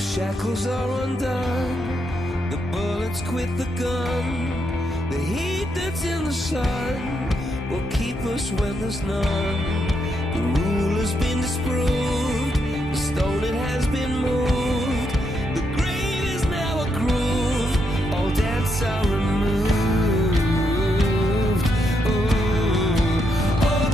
shackles are undone, the bullets quit the gun. The heat that's in the sun will keep us when there's none. The rule has been disproved, the stone it has been moved.